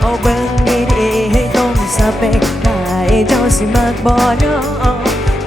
เอาเบิ่งดีให้ต้องสเปกกายเจ้าสิมากบ่เนาะ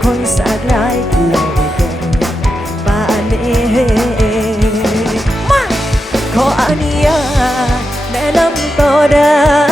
คนสักหลายที่เราไปนป่านนี้มาขออนุญาตแนะนำตัวเด้อ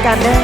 ากันนเด้อ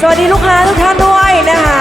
สวัสดีลูกค้าทุกท่านด้วยนะคะ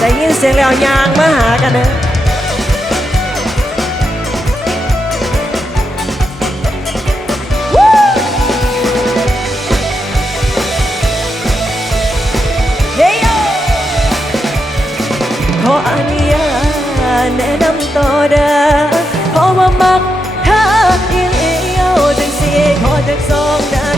ได้ยินเสียงแล้วยางมาหากันเด้อ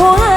ทั้ง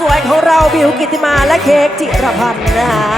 สวยของเราบิวกิติมาและเค้กจิรพันธ์นะคะ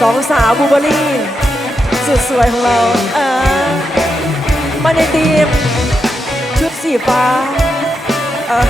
สองสาวบูเบอรี่สุดสวยของเราเออมาในทีม ชุดสีฟ้าเออ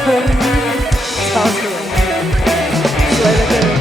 สาวสวยสวยเหลือเกิน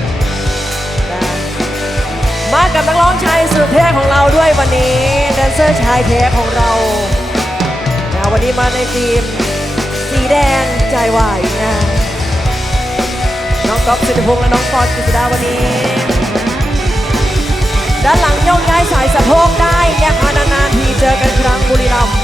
มากับนักร้องชายสุดเท่ของเราด้วยวันนี้แดนเซอร์ชายแท้ของเรานะวันนี้มาในทีม แดงใจวายนะน้องก๊อฟสิทธิพงษ์และน้องฟอร์ดกฤษดาวันนี้ ด้านหลังโยกย้ายสายสะโพกได้นะคะนานๆทีเจอกันครั้งบุรีรัมย์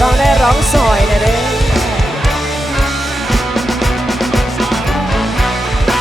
ร้องได้ร้องสอยนะเด้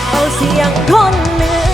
เอาเสียงคนเหลือ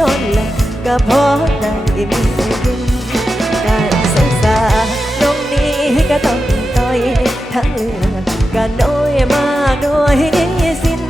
ดนละก็พอได้มีกินการศึกษาน้องนี้ก็ต้องต่อยทั้งเรื่องก็น้อยมากด้วยสิ้น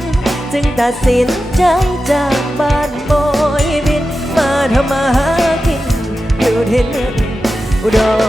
จึงตัดสินใจจากบ้านโบยบิน มาทำมาหากิน อยู่ที่เมืองอุดร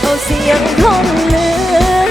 เอาเสียงคนเลือน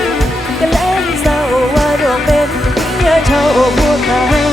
ก็เล่นเศร้าว่าดวงเป็นเมียเช่าผู้ตาย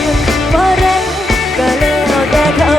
ว่าแรงก็ เขา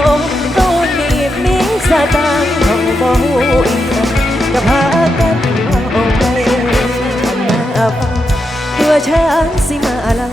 เขาดีมีสตางค์เขาบ่หูอีกจะพากันเอาไปมาบังตัวฉันสิมาเรา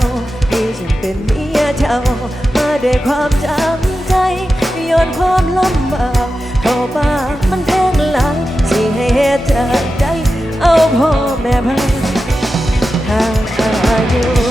พี่ฉันเป็นเมียเจ้ามาด้วยความจำใจโยนความลำบากเข้าป่ามันแทงหลังสิให้เหตุใจเอาพ่อแม่พังทางอายู่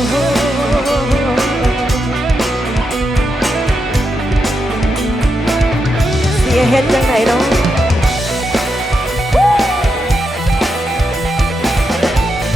เสียเห็นจังไหนเนาะ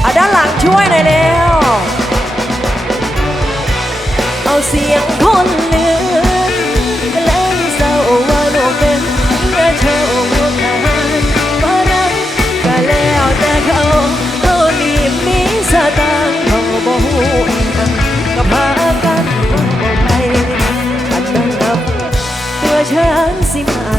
เอาด้านหลังช่วยหน่อยแล้ว เอาเสียง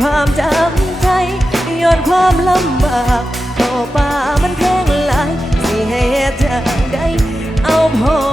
ความจำใจย้อนความลำบากต่อป่ามันแพงหลายสิให้เหตุจากใดเอาพอ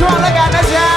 ช่วงแล้วกันนะจ๊ะ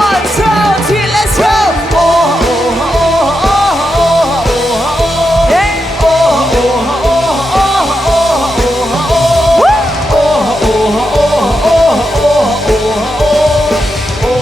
One two three let's go โอ้โอ้โอ้โอ้โอ้โอ้โอ้เย้โอ้โอ้โอ้โอ้โอ้โอ้โอ้โอ้โอ้โอ้โอ้โอ้โอ้โอ้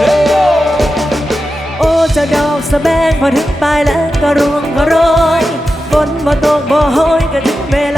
Let's go โอ้จะดอกสะแบงพอถึงปลายแล้วก็ร่วงก็โรยฝนบ่ตกบ่โหยก็ถึงเวลา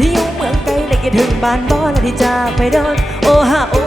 ที่อยู่เมืองไกลและคิดถึงบ้านบ่ละที่จากไปโดนโอ้ฮะโอ้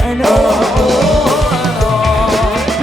ละโน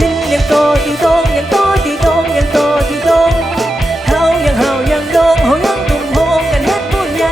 ลิ้นยังโตตีโตงยังโตตีโตงยังโตตีโตงเฮายังเฮายังโดงเฮายังตุ่มโฮงกันเฮ็ดบุญใหญ่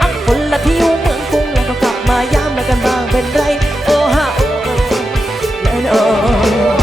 อักฝนละที่อยู่เมืองกรุงแล้วก็กลับมายามแล้วกันบ้างเป็นไรโอ้ฮะโอ้และออก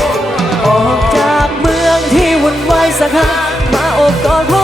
ออกจากเมืองที่วุ่นวายสักครั้งมาอบกอดคว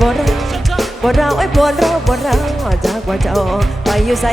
บ่เราบ่เราไอ้ปวดเราบ่เราจากว่าเจ้าไปอยู่ใส่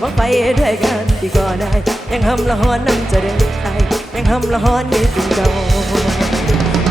บังไปด้วยกันที่ก็ได้ ยังหำละหอนน้ำจะเดินไปยังหำละหอนนี่ถึงเจ้า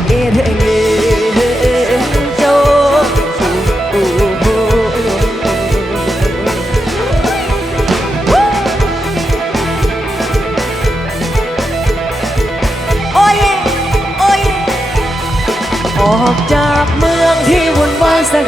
เอเดงเอ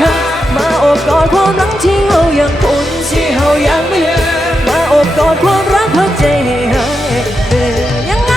ครั้งมาอบกอดความหลังที่เฮายังคุ้นที่เฮายังไม่ลืมมาอบกอดความรักพักใจให้หายเดือยังไง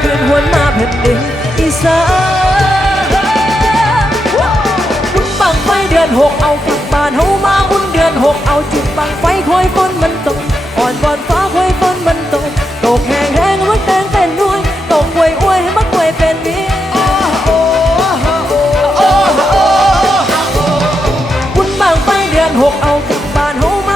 เพื่อนหวนมาแผ่นดินอีสานบุญบังไฟเดือนหกเอากลับบ้านเฮามาบุญเดือนหกเอาจุดบังไฟคอยฝนมันตกอ่อนบอนฟ้า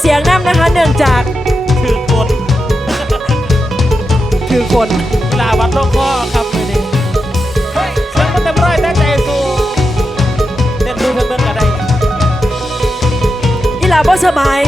เสียงน้ำนะคะ เนื่องจากคือกดคือคนลาวัดโลกข้อครับมือนี้เฮ้ยเสียงมันเต็มร้อยแต่ใจสู้เต้นดูเพื่อนๆกันได้อีหลาบ่สบาย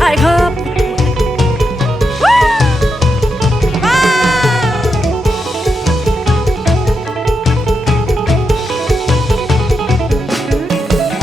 ไอ้ายครับว้าวว้าว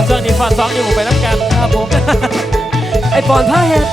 ส่วนนี้ฟอนสองอยู่ไปน้ำกันครับผม ไอ้ปอนผ้าเฮ็ด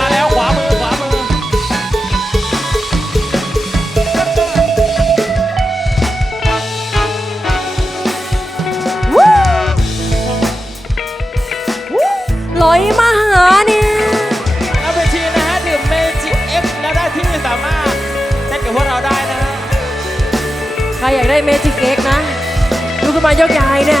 มายกยายนี่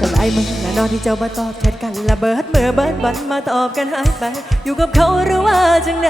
ก็ไล่มึงและนอนที่เจ้ามาตอบแชทกันละเบิดเมื่อเบิดบันมาตอบกันหายไป อยู่กับเขาหรือว่าจังใด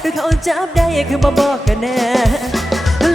หรือเขาจับได้คือมาบอกกันแน่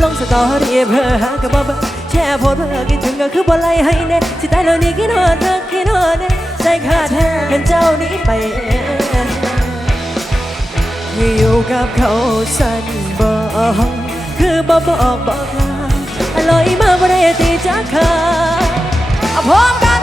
ลงสตอรี่เพื่อหากับบ่เบแช่โพสต์เพื่อคิดถึงก็คือบ่ไล่ให้แน่สิตายแล้วนี่คิดฮอดเธอคิดฮอดแน่ใจขาดแท้กันเจ้านี้ไปเองอยู่กับเขาสั่นบอกคือบอกบอกบอกลา อร่อยมากบ่ได้ตีจากขาเอาพร้อมกัน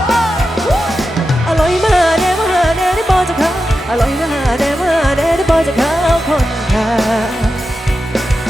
อร่อยมาแน่มาแน่ได้บอกจากเขาอร่อยมาแน่มาแน่ได้บอกจากเขาคนขา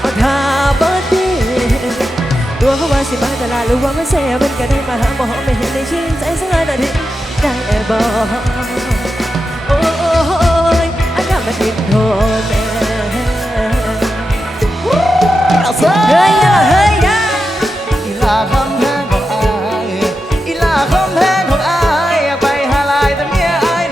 เอาถ้าบ่ดีตัวเขาว่าสิมาตลาดหรือว่ามาเสียมันก็ได้มาหาหมอไม่เห็นได้ชื่นใจสักนาทีได้บอกโอ้ยอากาศมันดินโทแม่เ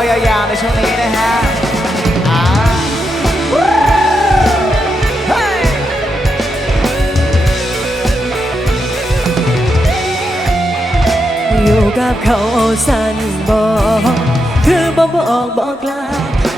เรายาวๆในช่วงนี้นะฮะอยู่กับเขาสั่นบอกคือบอกบอกบอกลา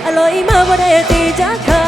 อร่อยมากว่าได้ตีจากขา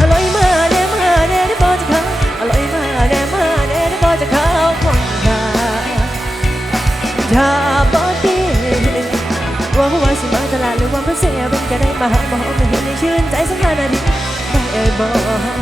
อร่อยมาแน่มาแน่ได้บอกจากเขาอร่อยมากแน่มาแน่ได้บอกจากเขาคนขาถ้าบอกดี ว่าว่าสิมาตลาดหรือว่ามาเสียเป็นก็ได้มาหาหมอไม่เห็นได้ชื่นใจสักนาทีได้บอก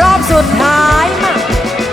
รอบสุดท้ายมา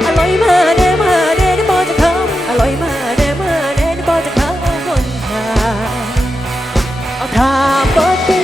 อร่อยมาเด้มาเด้ได้บอกจากเขาอร่อยมาเด้มาเด้ได้บอกจากเขาคนหาเอาถามบอดี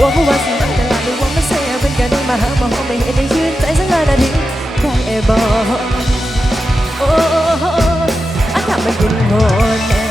ว่าว่าสิมาตลาดหรือว่ามาเสียเป็นกันได้มาหาหมอไม่เห็นได้ชื่นใจสักนาทีได้บอกโอ้อากาศมันกินหมด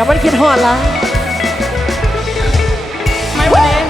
กับมันคิดหอดละไม่วันนี้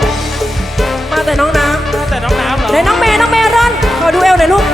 มาแต่น้องน้แต่น้องน้ำเหรอำไหนน้องเมย์น้องเมย์รันขอดูเอวหน่อยลูก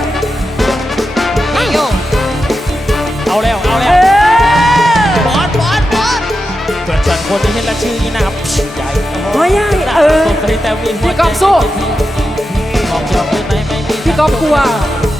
เอาแล้วเอาเอแล้วอบอสบอสบอสเกิดฉันคนที่เห็นและชื่อนี่นะครับใหญ่โอ้ยใหญ่เออตัวแต่มีพี่กอล์ฟสู้กองชอบคือไหนไม่มีพี่กอฟกลัว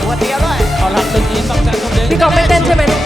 ตัวเดียวด้วยเอาลักตึงนี้ต้องการคนเดินพี่กอฟไม่เต้นใช่ไหมลูก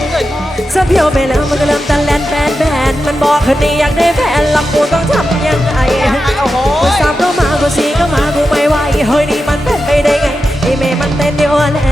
เสื้อเพียวไปแล้วมันก็เริ่มตันแลนแบนแบนมันบอกคืนนี้อยากได้แฟนลำปูต้องทำยังไงยังไงโอ้โหกูสามก็มากูสี่ก็มากูไม่ไหวเฮ้ยนี่มันเป็นไปได้ไงไอ้เมย์มันเต้นเดียวแหละ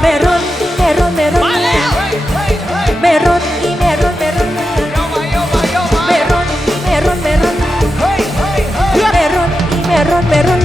เมรอนเมรอนเมรอนมาแล้วเฮ้ยเฮ้ยเฮ้ยเมรอนอีเมรอนเมรอนโยมาโยมาโยมาเมรอนอีเมรอนเมรอนเฮ้ยเฮ้ยเฮ้ยเมรอนอีเมรอนเมรอน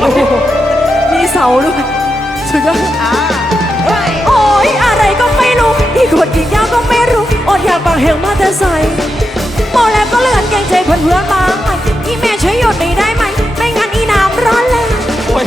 โอ้โหมีเสาด้วย สุดยอดอ่าเฮ้ยโอ้กดกี่ยาวก็ไม่รู้อดอยากปากแหงมาแต่ใส่เมาแล้วก็เลื่อนเกรงใจเพื่อนเพื่อนๆมาอีแม่ช่วยหยุดหน่อยได้ไหม ไม่งั้นอีน้ำร้อนเลยโอ้ย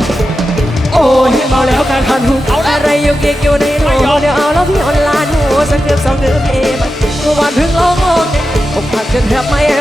โอ้ยเมาแล้วการคันหูอะไรอยู่เกียกอยู่ในหูเดี๋ยวเอาแล้วพี่ออนไลน์หูสักเดือนสองเดือนเองเมื่อวานเพิ่งลงอกอกหักจนแทบไม่ไหว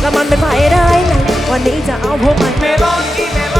แล้วมันเป็นไปได้ไงวันนี้จะเอาพวกมันเมลอนอีเมล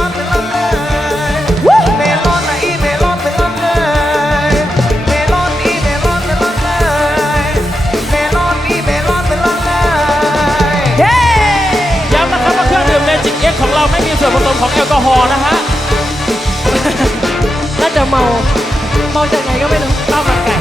อน เมาจากไหนก็ไม่รู้ข้าวมันไก่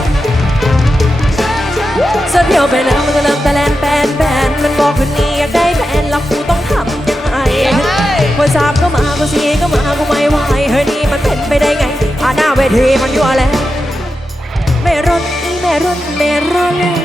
เสื้อเดียวไปแล้วมันก็เริ่มแต่แลนแปนแปนมันบอกคนนี้อยากได้แฟนแล้วกูต้องทำยังไงคนสามก็มาคนสี่ก็มากูไม่ไหวเฮ้ยนี่มันเป็นไปได้ไงอ่าหน้าเวทีมันยั่วแล้วแม่รอนอีแม่รอนแม่รอนเลย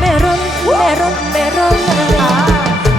แม่รอนแม่รอนแม่รอนเลย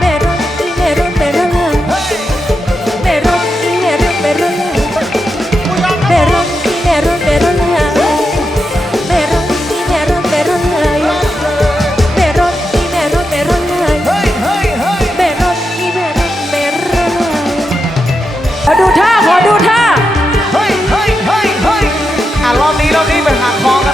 แม่รอนอีแม่รอนแม่รอนเลยแม่รอนอีแม่รอน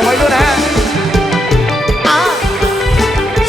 กันหน่อยครับผมไปดูนะฮะอะ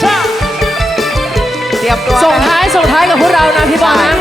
ชาเตรียมตัวส่งนะฮะท้ายส่งท้ายกับพวกเรานะพี่บอลนะ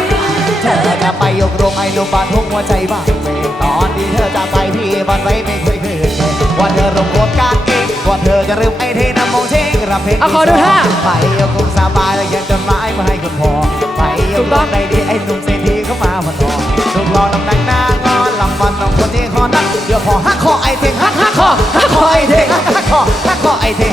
เธอจะไปยกโรงไอโรงพยาบาลทุกหัวใจบ้างเองตอนที่เธอจะไปพี่บันไว้ไม่เคยคืนเลยว่าเธอรวมรวมกันเองว่าเธอจะลืมไอ้เทน้ำมองเท่งรับเพลงเอาขอดูท่าไปยกคงสบายแล้วยังจดหมายมาให้คุณพอไปยถูกกโรต้องงได้ดีไอ้หนุ่มเศรษฐีเข้ามาพนอลูกรอลำนักหน้างอนลำวันลำคนที่คอนักเดี๋ยวพอฮักคอไอ้เท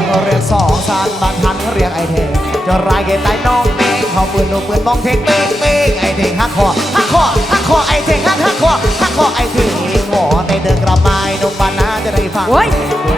งเขาเรียกสองสารบางทันเขาเรียกไอเทงจะรายเกตใต้น้องเมงเขาปืนลูกปืนมองเทงเป้งเป้งไอเทงฮักคอฮักคอฮักคอไอเทงฮักฮักคอฮักคอไอเทงหมอในเดินกระไม้นมบานนาจะได้ฟังโอ้ย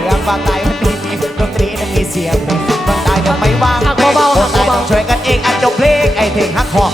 เรื่องบางตายมันดีดนตรีนั้นมีเสียงเพลงบางตายจะไม่ว่างหักเบาๆคนตายหักเบาๆต้องช่วยกันเองอัดจบเพลงไอเทงฮักคอ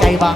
ใจบัง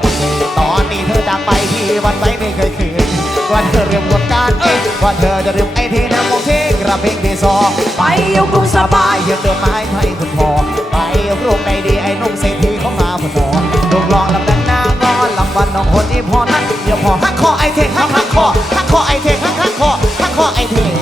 ตอนนี้เธอจากไปที่วันไว้ไม่เคยคืนวันเธอเรียมกับการเองวันเธอจะเรียมไอเทน้ำมองเทงกระเพงที่ซอไปยกกรุงสบายยังเดินไม้ไทยคุณพอไปยกโรงในดีไอ้นุ่มเศรษฐีเข้ามาพนอลูกลองลำดังนางอนลำวันน้องคนที่พอนั้นเดี๋ยวพอฮักคอไอเทงฮักฮักคอฮักคอไอเทงฮักฮักคอฮักคอไอเทง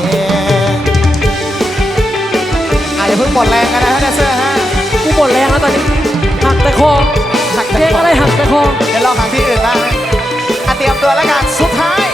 อาจจะเพิ่งหมดแรงกันนะฮะแดนเซอร์ฮะกูหมดแรงแล้วตอนนี้หักแต่คอหัก เพลงอะไรหักแต่คอเดี๋ยวลองหาที่อื่นบ้างอะเตรียมตัวแล้วกันสุดท้าย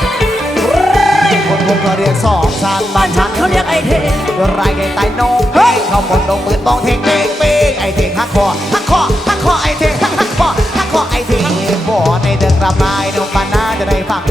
คนคงเขาเรียกสองชานบ้านฉันเขาเรียกไอเทนโดนรายไก่ตายโนงเฮ้ยเขาหมดลงมือต้องเทงเป้งเป้งไอเทงฮักคอฮักคอฮักคอไอเทงฮักฮักคอฮักคอไอเทงบ่ในเดินกลับมาดงปานาจะได้ฟัง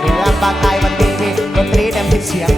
เรื่องบางไทยมันดีดีดนตรีแนมพิเสียง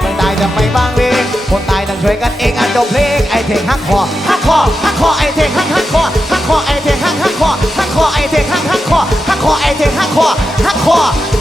ไม่ตายจะไม่บางเวงคนตายต้องช่วยกันเองอันดบเพลงไอเทงฮักคอฮักคอฮักคอไอเทงฮักฮักคอฮัก คอไอเทคหักหักคอหักคอไอเทคหักหักคอหักคอไอเทคหักคอหักคอ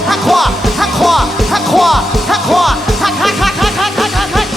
หักคอหักคอหักคอหักคอหักหักหักหักหักหักหักหัก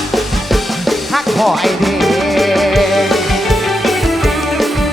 หักคอไอเทค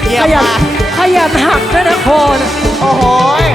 เยี่ยขมยันมากขยันหักด้วยนะคอนะโอ้โหย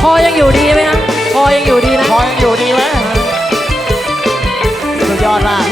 คอยังอยู่ดีไหมฮะคอยังอยู่ดีนะ คอยังอยู่ดีไหมสุดยอดมาก